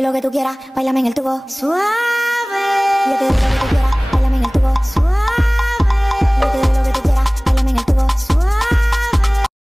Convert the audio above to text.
lo que tú quieras, bailame en el tubo suave. Yo te doy lo que tú quieras.